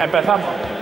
Empezamos.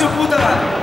отсюда!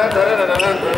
哒哒哒哒哒哒